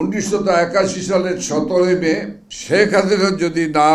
উনিশশো একাশি সালের সতেরোই মে শেখ হাসিনা যদি না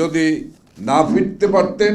যদি না ফিরতে পারতেন,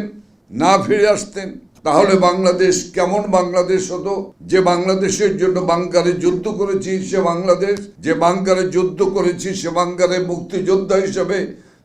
না ফিরে আসতেন, তাহলে বাংলাদেশ কেমন বাংলাদেশ হতো? যে বাংলাদেশের জন্য বাংকারে যুদ্ধ করেছি, সে বাংলাদেশ। যে বাংকারে যুদ্ধ করেছি, সে বাংকারে মুক্তিযোদ্ধা হিসেবে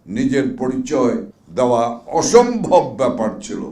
নিজের পরিচয় দেওয়া অসম্ভব ব্যাপার ছিল।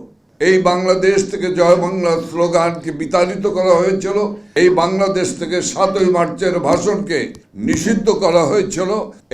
এই বাংলাদেশ থেকে জয় বাংলা স্লোগানকে বিতাড়িত করা হয়েছিল, এই বাংলাদেশ থেকে সাতই মার্চের ভাষণকে নিষিদ্ধ করা হয়েছিল,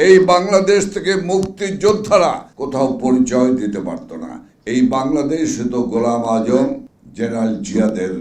এই বাংলাদেশ থেকে মুক্তিযোদ্ধারা কোথাও পরিচয় দিতে পারত না। এই বাংলাদেশ তো গোলাম আজম, জেনারেল জিয়াদের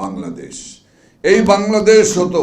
বাংলাদেশ। এই বাংলাদেশ হতো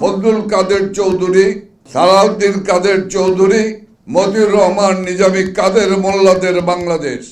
ফজলুল কাদের চৌধুরী, সালাউদ্দিন কাদের চৌধুরী, মতিউর রহমান নিজামী কাদের মোল্লাদের বাংলাদেশ।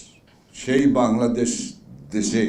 সেই বাংলাদেশ দেশে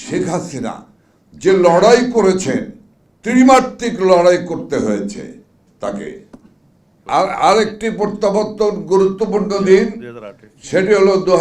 শেখ হাসিনা যে লড়াই করেছেন, ত্রিমাত্রিক লড়াই করতে হয়েছে তাকে। আর আরেকটি প্রত্যাবর্তন গুরুত্বপূর্ণ দিন, সেটি হলো দু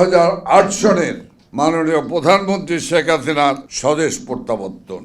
সনের মাননীয় প্রধানমন্ত্রী শেখ হাসিনার স্বদেশ প্রত্যাবর্তন।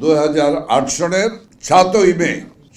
দু হাজার আট সনের সাতই মে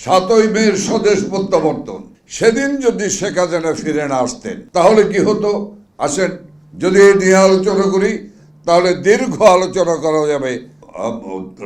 সাতই মে স্বদেশ প্রত্যাবর্তন। সেদিন যদি শেখ হাসিনা ফিরে না আসতেন, তাহলে কি হতো? আসেন যদি এই নিয়ে আলোচনা করি, তাহলে দীর্ঘ আলোচনা করা যাবে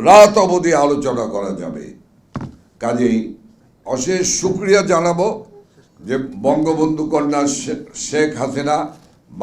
রাত অবধি আলোচনা করা যাবে। কাজেই অশেষ সুক্রিয়া জানাব যে বঙ্গবন্ধু কন্যা শেখ হাসিনা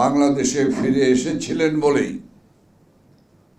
বাংলাদেশে ফিরে এসেছিলেন বলেই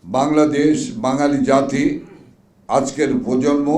বাংলাদেশ, বাঙালি জাতি আজকের প্রজন্ম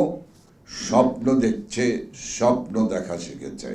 স্বপ্ন দেখছে, স্বপ্ন দেখা শিখেছে।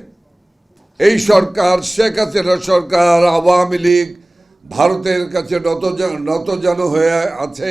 এই সরকার, শেখ হাসিনা সরকার, আওয়ামী লীগ ভারতের কাছে নত নতজান হয়ে আছে,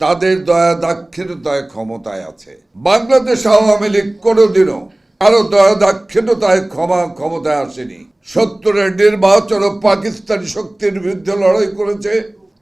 তাদের দয়া দাক্ষিণ্যতায় ক্ষমতায় আছে। বাংলাদেশ আওয়ামী লীগ কোনোদিনও কারও দয়া দাক্ষিণ্যতায় ক্ষমা, ক্ষমতায় আসেনি। সত্তরের নির্বাচন পাকিস্তানি শক্তির বিরুদ্ধে লড়াই করেছে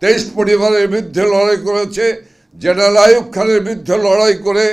তেইশ পরিবারের বিরুদ্ধে লড়াই করেছে, জেনারেল আয়ুব খানের বিরুদ্ধে লড়াই করে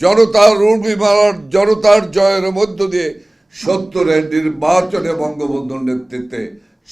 জনতার উর্মিমালার জনতার জয়ের মধ্য দিয়ে সত্তরের নির্বাচনে বঙ্গবন্ধুর নেতৃত্বে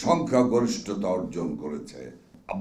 সংখ্যাগরিষ্ঠতা অর্জন করেছে।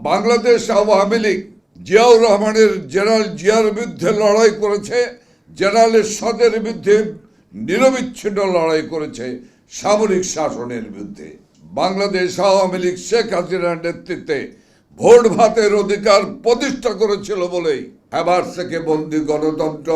বাংলাদেশ আওয়ামী লীগ জিয়াউর রহমানের জেনারেল জিয়ার বিরুদ্ধে লড়াই করেছে জেনারেল সদের বিরুদ্ধে নিরবিচ্ছিন্ন লড়াই করেছে সামরিক শাসনের বিরুদ্ধে। বাংলাদেশ আওয়ামী লীগ শেখ হাসিনার নেতৃত্বে ভোট ভাতের অধিকার প্রতিষ্ঠা করেছিল বলেই এবার থেকে বন্দি গণতন্ত্র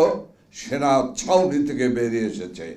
সেনা ছাউনি থেকে বেরিয়ে এসেছে।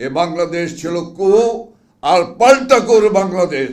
এ বাংলাদেশ ছিল কু আর পাল্টা কুর বাংলাদেশ।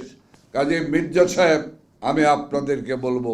কাজে মির্জা সাহেব, আমি আপনাদেরকে বলব,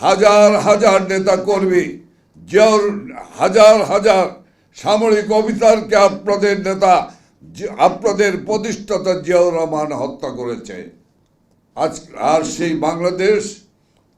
হাজার হাজার নেতা কর্মী জিয়াউর হাজার হাজার সামরিক অফিসারকে আপনাদের নেতা আপনাদের প্রতিষ্ঠাতা জিয়াউর রহমান হত্যা করেছে। আজ আর সেই বাংলাদেশ,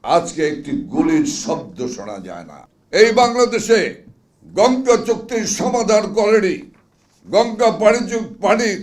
আজকে একটি গুলির শব্দ শোনা যায় না। এই বাংলাদেশে গঙ্গা চুক্তির সমাধান করেনি, গঙ্গা পানি পানির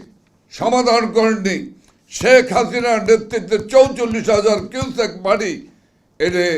সমাধান করেননি শেখ হাসিনার নেতৃত্বে চৌচল্লিশ হাজার কিউসেক পানি এনে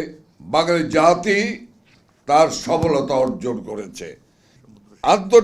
বাঙালি জাতি তার সফলতা অর্জন করেছে। আন্তর,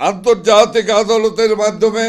আন্তর্জাতিক আদালতের মাধ্যমে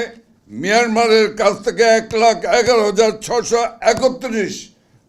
মিয়ানমারের কাছ থেকে এক লাখ এগারো হাজার ছশো একত্রিশ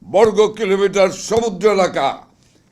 বর্গ কিলোমিটার সমুদ্র এলাকা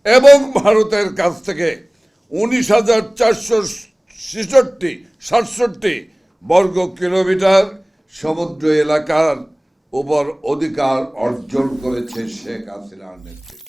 এবং ভারতের কাছ থেকে উনিশ হাজার চারশো ছেষট্টি, সাতষট্টি বর্গ কিলোমিটার সমুদ্র এলাকার উপর অধিকার অর্জন করেছে শেখ হাসিনার নেতৃত্বে।